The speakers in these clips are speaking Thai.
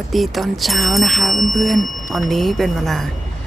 วัสดีตอนเช้านะคะเพื่อนๆ ตอนนี้เป็นเวลา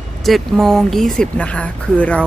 7โมง20นะคะ คือเรา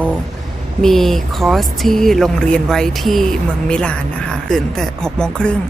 มีคอร์สที่โรงเรียนไว้ที่เมืองมิลานนะคะตื่นแต่6โมงครึ่ง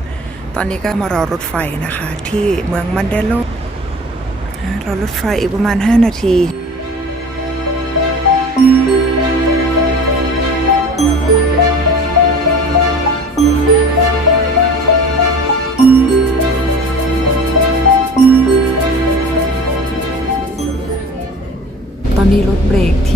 ตอนนี้ก็มารอรถไฟนะคะ ที่เมืองมันเดโลรอรถไฟอีกประมาณ 5 นาที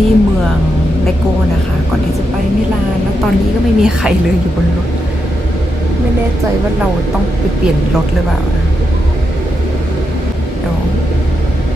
ที่เมืองเลโก้นะคะ ก่อนที่จะไปมิลาน แล้วตอนนี้ก็ไม่มีใครเลยอยู่บนรถ ไม่แน่ใจว่าเราต้องไปเปลี่ยนรถหรือเปล่านะเดี๋ยว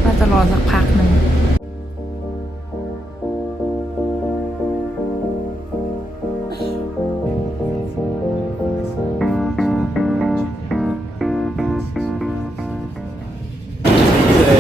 น่าจะรอสักพักหนึ่ง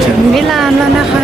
ถึงมิลานแล้วนะคะ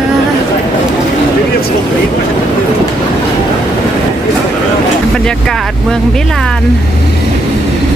บรรยากาศเมืองมิลาน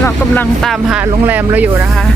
เรากำลังตามหาโรงแรมเราอยู่นะคะ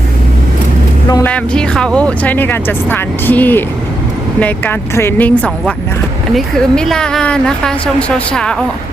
โรงแรมที่เขาใช้ในการจัดสถานที่ในการเทรนนิ่ง2วันนะคะ อันนี้คือมิลานนะคะช่วงเช้าเช้า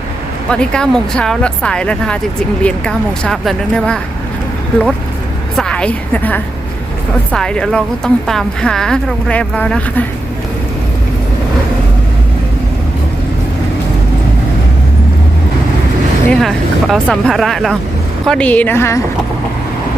ๆตอนนี้9โมงเช้าแล้วสายแล้วนะคะจริงๆเรียน9โมงเช้าแต่เนื่องได้ว่ารถสายนะคะรถสายเดี๋ยวเราก็ต้องตามหาโรงแรมเรานะคะ นี่ค่ะกระเป๋าสัมภาระเราข้อดีนะคะ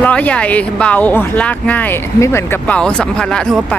ล้อใหญ่เบาลากง่าย ไม่เหมือนกระเป๋าสัมภาระทั่วไป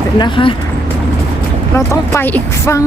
เดี๋ยวนะคะ เราต้องไปอีกฝั่ง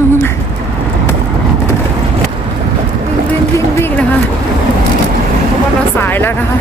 วิ่งวิ่งวิ่งวิ่งนะคะเพราะว่าเราสายแล้วนะคะ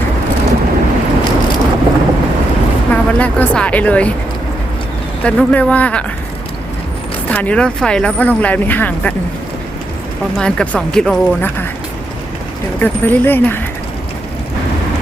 มาวันแรกก็สายเลย แต่นุกเลยว่าสถานีรถไฟแล้วก็โรงแรมนี้ห่างกัน ประมาณกับ 2 กิโลนะคะ เดี๋ยวเดินไปเรื่อยๆนะ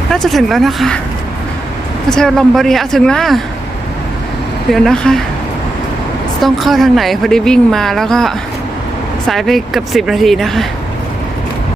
น่าจะถึงแล้วนะคะมาเทลลอมบารียถึงแล้วเดี๋ยวนะคะ ต้องเข้าทางไหนพอดีวิ่งมาแล้วก็สายไปกือบสิบนาทีนะคะ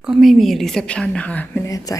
ก็ไม่มีรีเซพชันนะคะ ไม่แน่ใจ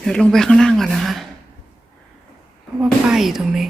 เดี๋ยวลงไปข้างล่างก่อนนะคะ เพราะว่าป้ายอยู่ตรงนี้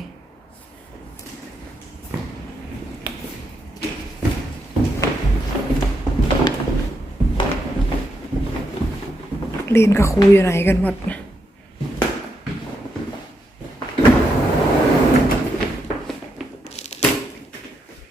เรียนกับครูอยู่ไหนกันหมด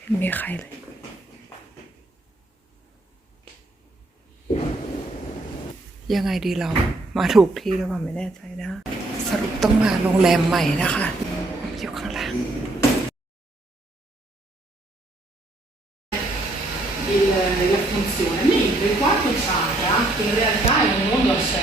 ไม่มีใครเลยยังไงดีเรามาถูกที่หรือเปล่าไม่แน่ใจนะ สรุปต้องมาโรงแรมใหม่นะคะ funzione, mentre il quarto chakra, che in realtà è un mondo a sé,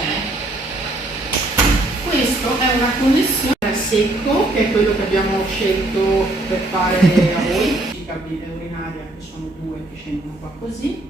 questo è una connessione al secco, che è quello che abbiamo scelto per fare a voi, i cabine urinaria che sono due che scendono qua così,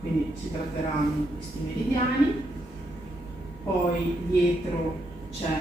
quindi si tratteranno di questi meridiani, poi dietro c'è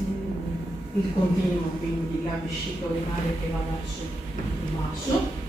mm, il continuo, quindi la vescica urinaria che va verso il basso,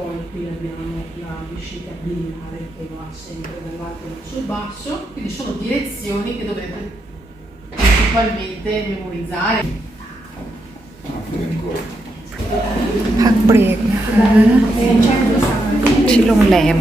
poi qui abbiamo la vescica biliare che va sempre dall'alto verso il basso, quindi sono direzioni che dovete principalmente memorizzare. พักเบรกนะคะที่โรงแรม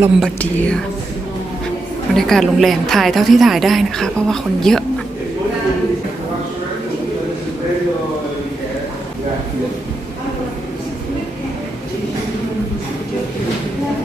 ลอมบาร์เดียบรรยากาศโรงแรมถ่ายเท่าที่ถ่ายได้นะคะ เพราะว่าคนเยอะ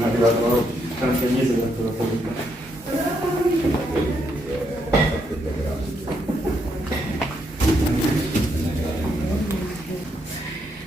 sono arrivato tanti mesi quanto la politica.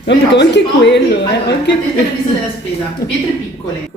No, dico, anche quello, eh, allora, anche quello. lista della spesa, pietre piccole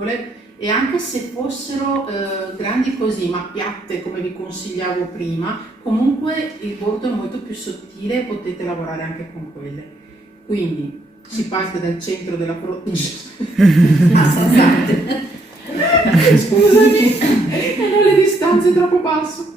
e anche se fossero eh, grandi così, ma piatte come vi consigliavo prima, comunque il bordo è molto più sottile e potete lavorare anche con quelle. Quindi si parte dal centro della provincia. ah. Scusami, non le distanze troppo basso.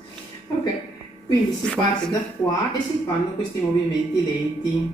Ok, quindi si parte da qua e si fanno questi movimenti lenti.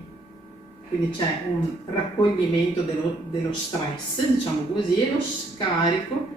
Quindi c'è un raccoglimento dello, dello stress, diciamo così, e lo scarico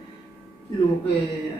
lu- eh,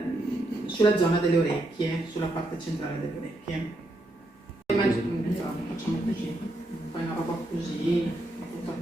sulla zona delle orecchie, sulla parte centrale delle orecchie. Facciamo così, fai una roba così,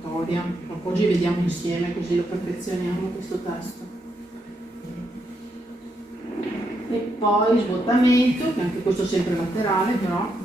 obbligatoria. Oggi vediamo insieme così lo perfezioniamo questo testo. E poi svuotamento, che anche questo è sempre laterale però.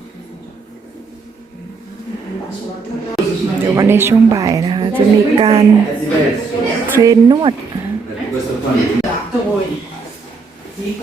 Điều con đây xuống bài là Johnny Can Train nuốt voi. Sì,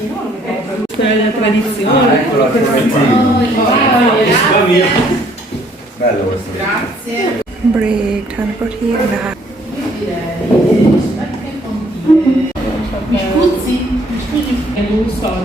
vogliamo tradizione. Ah, ecco la correttiva. Bello questo. Grazie. Break, transporti, andare.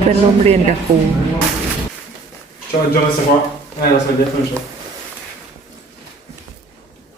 Per non prendere a fumo. Ciao, già sei qua. Eh, la soglia non c'è.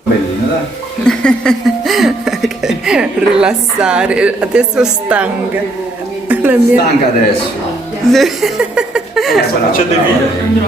Bellina, dai. Rilassare. Adesso stanca. Stanca adesso. Sto facendo il video. No.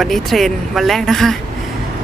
วันนี้เทรนวันแรกนะคะ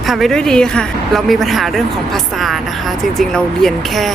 ผ่านไปด้วยดีค่ะ เรามีปัญหาเรื่องของภาษานะคะ จริงๆ เราเรียนแค่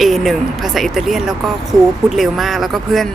A1 ภาษาอิตาเลียน แล้วก็ครูพูดเร็วมาก แล้วก็เพื่อน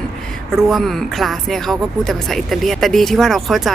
ร่วมคลาสเนี่ยเขาก็พูดแต่ภาษาอิตาเลียน แต่ดีที่ว่าเราเข้าใจ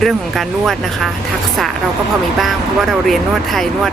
เรื่องของการนวดนะคะ ทักษะเราก็พอมีบ้าง เพราะว่าเราเรียนนวดไทยนวด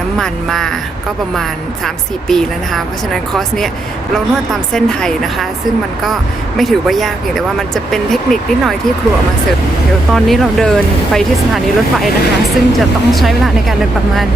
น้ำมันมาก็ประมาณ 3-4 ปีแล้วนะคะ เพราะฉะนั้นคอร์สเนี้ยเรานวดตามเส้นไทยนะคะ ซึ่งมันก็ไม่ถือว่ายากเพียงแต่ว่ามันจะเป็นเทคนิคนิดหน่อยที่ครูเอามาเสริมเดี๋ยวตอนนี้เราเดินไปที่สถานีรถไฟนะคะ ซึ่งจะต้องใช้เวลาในการเดินประมาณ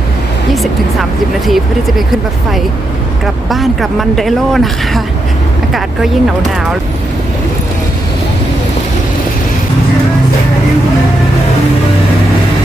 20-30 นาที เพื่อที่จะไปขึ้นรถไฟกลับบ้านกลับมันเดโลนะคะ อากาศก็ยิ่งหนาวหนาวๆ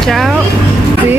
Ciao. Sì.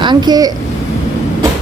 Anche questo? Sì? Ok. Grazie. Ciao. ถึงส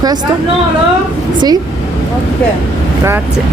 Questo? Cannolo? Sì? Ok. Grazie.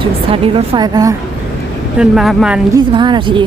Just had a little fiver. เดินมาประมาณ 25 นาที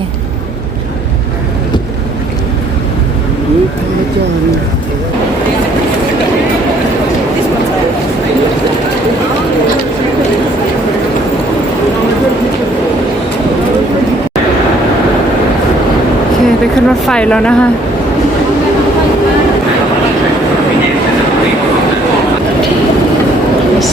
โอเคไปขึ้นรถไฟแล้วนะคะ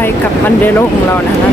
ไฟกับมันเดโลของเรานะคะ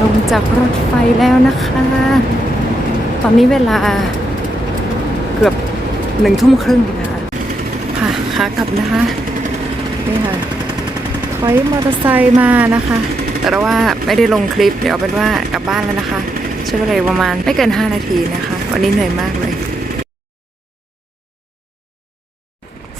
ลงจากรถไฟแล้วนะคะ ตอนนี้เวลาเกือบหนึ่งทุ่มครึ่งนะคะค่ะขากลับนะคะ นี่ค่ะถอยมอเตอร์ไซค์มานะคะ แต่ว่าไม่ได้ลงคลิป เดี๋ยวเอาเป็นว่ากลับบ้านแล้วนะคะ ใช้เวลาประมาณไม่เกิน 5 นาทีนะคะ วันนี้เหนื่อยมากเลย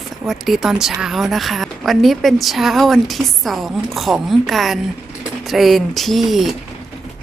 สวัสดีตอนเช้านะคะ วันนี้เป็นเช้าวันที่สองของการเทรนที่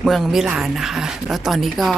เมืองมิลานนะคะ แล้วตอนนี้ก็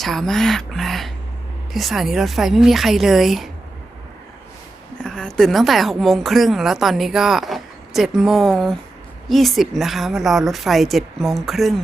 เช้ามากนะ ที่สถานีรถไฟไม่มีใครเลยนะคะตื่นตั้งแต่6โมงครึ่งแล้วตอนนี้ก็7โมง20นะคะมารอรถไฟ7โมงครึ่ง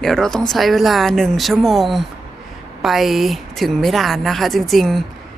เดี๋ยวเราต้องใช้เวลาหนึ่งชั่วโมงไปถึงมิลานนะคะ จริง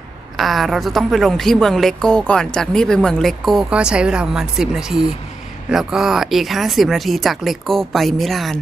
ๆเราจะต้องไปลงที่เมืองเลโก้ก่อนจากนี่ไปเมืองเลโก้ก็ใช้เวลาประมาณ 10 นาที แล้วก็อีก 50 นาทีจากเลโก้ไปมิลาน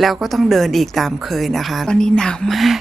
แล้วก็ต้องเดินอีกตามเคยนะคะ ตอนนี้หนาวมาก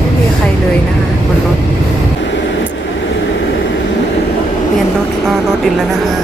ไม่มีใครเลยนะคะบนรถ เปลี่ยนรถรอรถอีกแล้วนะคะ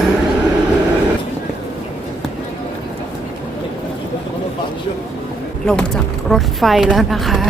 ลงจากรถไฟแล้วนะคะ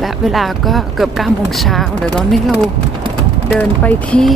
และเวลาก็เกือบ9โมงเช้าเดี๋ยวตอนนี้เราเดินไปที่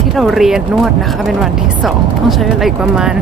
ที่เราเรียนนวดนะคะ เป็นวันที่สองต้องใช้เวลาอีกประมาณ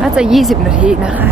น่าจะ 20 นาทีนะคะ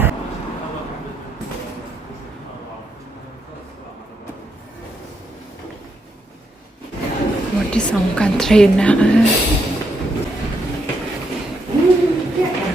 วันที่สองการเทรนนะคะ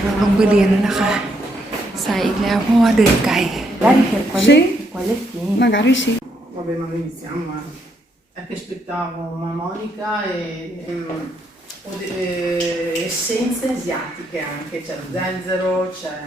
เราลงไปเรียนแล้วนะคะ ใสายอีกแล้วเพราะว่าเดินไกล Sì, magari sì. Vabbè, ma noi iniziamo. ma È che aspettavo una Monica e, e, o de- eh, essenze asiatiche anche, c'è lo zenzero, c'è...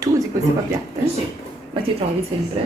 Tu usi queste pappiette? Sì, Ma ti trovi sempre?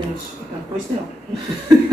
eh, sì, no, queste no.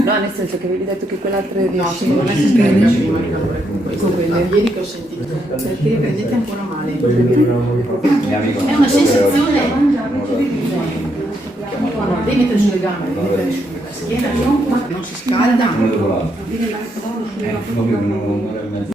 No, nel senso che avevi detto che quell'altra No, secondo me si scarica prima il calore con queste. Ma ieri che ho sentito, perché le prendete ancora male. È una sensazione... No, no, devi mettere sulle gambe, devi mettere sulla schiena, no? non si scalda.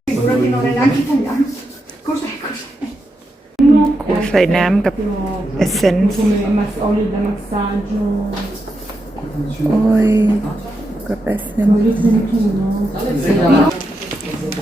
Sicuro che non è l'anche italiano. Cos'è, cos'è? ขวดใส่น้ำกับเอเซนส์ Come mas- oli da massaggio, โอ้ยกับเอเซนส์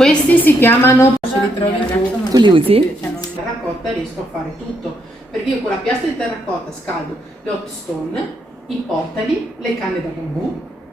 Questi si chiamano, se li trovi tu, Tu li usi? terracotta riesco a fare tutto. Perché io con la piastra di terracotta scaldo le hot stone, i portali, le canne da bambù,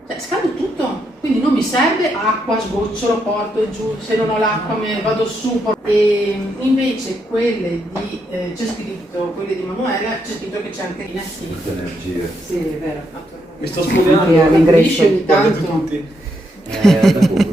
cioè scaldo tutto. Quindi non mi serve acqua, sgocciolo, porto giù, se non ho l'acqua me ne vado su. por- E invece quelle di, eh, c'è scritto, quelle di Manuela, c'è scritto che c'è anche in sì. energie. Sì, è vero. Mi sto studiando. L'ingresso ogni Guardate tanto. tutti. Eh, da poco.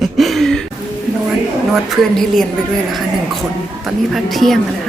นวดนวดเพื่อนที่เรียนไปด้วยนะคะหนึ่งคน ตอนนี้พักเที่ยงแล้ว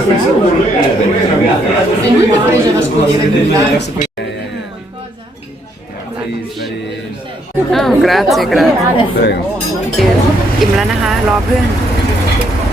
อ้าวกราเจกราอิ่มแล้วนะคะ รอเพื่อน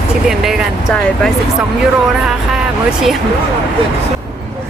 ที่เรียนด้วยกันจ่ายไป 12 ยูโรนะคะค่ามื้อเที่ยง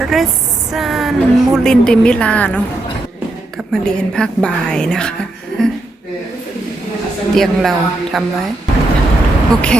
เรซันมูลินดิมิลานกลับมาเรียนภาคบ่ายนะคะ เตียงเราทำไว้ โอเค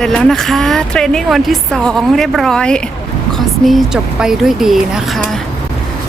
ร็จแล้วนะคะ เทรนนิ่งวันที่ 2 เรียบร้อย คอร์สนี้จบไปด้วยดีนะคะ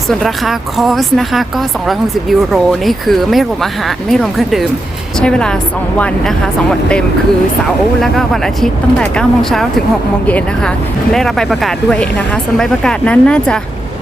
ส่วนราคาคอร์สนะคะก็ 260 ยูโร นี่คือไม่รวมอาหารไม่รวมเครื่องดื่ม ใช้เวลา 2 วันนะคะ 2 วันเต็มคือเสาร์แล้วก็วันอาทิตย์ตั้งแต่9โมงเช้าถึง6โมงเย็นนะคะ ได้รับใบประกาศด้วยนะคะ ส่วนใบประกาศนั้นน่าจะ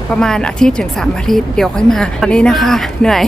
ประมาณอาทิตย์ถึง 3 อาทิตย์เดี๋ยวค่อยมา ตอนนี้นะคะ เหนื่อย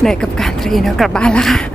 เหนื่อยกับการเทรนกลับบ้านแล้วค่ะ